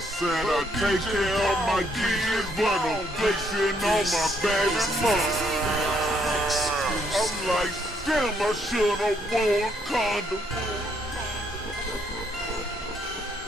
said I take care of my kids, but I'm flexing all my baby mom. I'm like, damn, I should've worn a condom.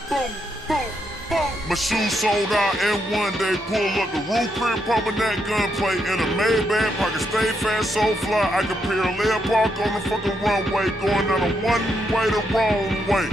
Boom, boom. My shoes sold out and one day pull up the roof print, pumping that gunplay in a Maybach. Pocket stay fast, so fly. I can parallel park on the fucking runway, going down a one way the wrong way.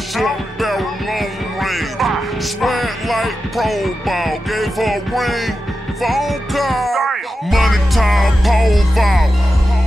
Short barrel, long range. Sweat like pro ball. Gave her a ring, phone call. Money time, pole vault.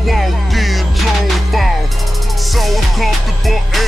Walk in, drove off. So comfortable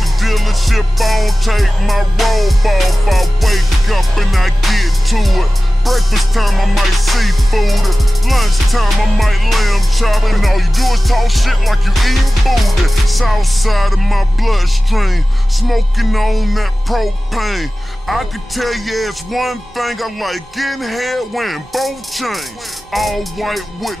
dealership, I don't take my robe off. I wake up and I get to it. Breakfast time, I might seafood it. Lunchtime, I might lamb chop it. And all you do is talk shit like you eating booty. South side of my bloodstream, smoking on that propane. I can tell you it's one thing I like getting head wearing both chains. All white with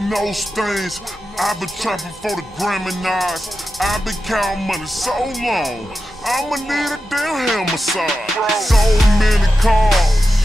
no stains. I've been trapping for the Grammy Nas. I've been counting money so long. I'ma need a damn hair massage. So many cars,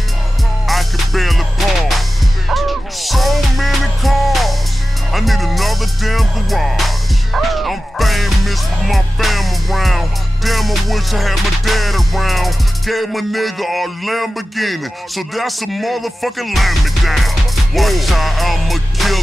I can barely park. So many cars, I need another damn garage. I'm famous with my fam around. Damn, I wish I had my dad around. Gave my nigga a Lamborghini, so that's a motherfucking lamb me down. Watch out, I'ma kill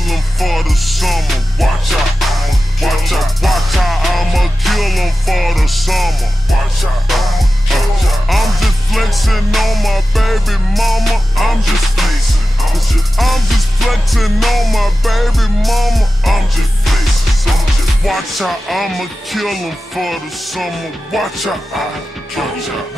Watch out, I'ma kill him for the summer. Watch out, out,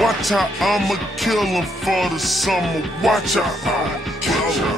watch out, I'ma kill him for the summer. Watch out,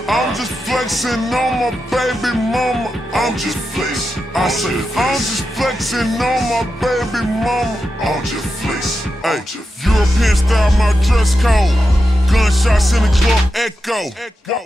I'm just flexing on my baby mama. I'm just flexing. I say, I'm just flexing on my baby mama. I'm just flexing. Hey, European style, my dress code. Gunshots in the club, echo.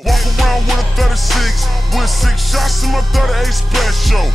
Walk around with a 36, with six shots in my 38 special.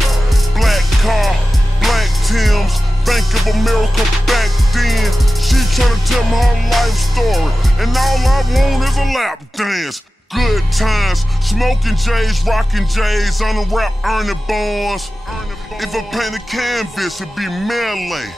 Black car, black Tims, Bank of America back then. She tryna tell me her life story, and all I want is a lap dance. Good times, smoking J's, rocking J's, on the rap Ernie Barnes. If I paint a canvas, it'd be melee.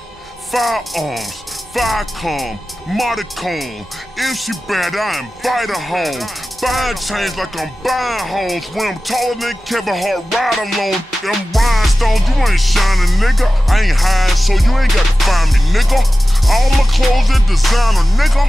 Firearms, Viacom, Marticone. If she bad, I invite her home. Buying chains like I'm buying homes. When I'm taller than Kevin Hart, ride alone. I'm rhinestones, you ain't shining, nigga. I ain't high, so you ain't gotta find me, nigga. All my clothes are designer, nigga.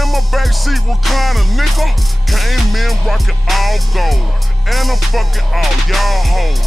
And my backseat recliner, nigga. Came in rockin' all gold. And I'm fucking all y'all hoes.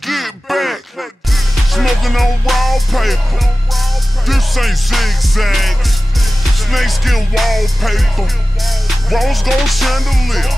Get back. Smoking on raw paper. This ain't zigzags. Snakeskin wallpaper. Rose gold chandelier.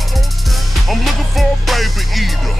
I'm looking for a baby eater.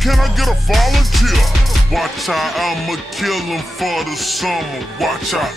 Can I get a volunteer? Watch out, I'ma kill him for the summer. Watch out,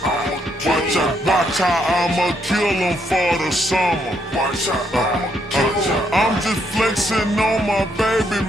watch out, watch out, I'ma kill him for the summer. Watch out, watch out. I'm just flexing on my baby.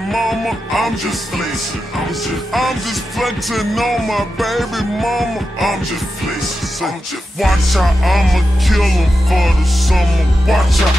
I'm just flexing. I'm just, I'm just flexing on my baby mama. I'm just flexing. I'm just watch out, I'ma kill him for the summer. Watch out,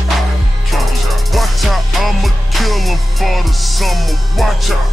watch out, I'ma kill him for the summer. Watch out.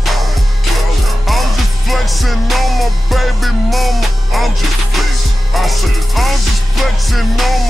I'm just flexing on my baby mama. I'm just flexing. I said, I'm just flexing on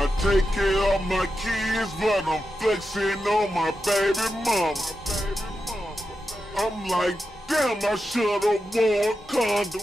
I take care of my kids, but I'm flexing on my baby mama. I'm like, damn, I should've worn a condom.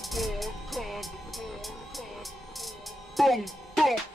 Boom, boom.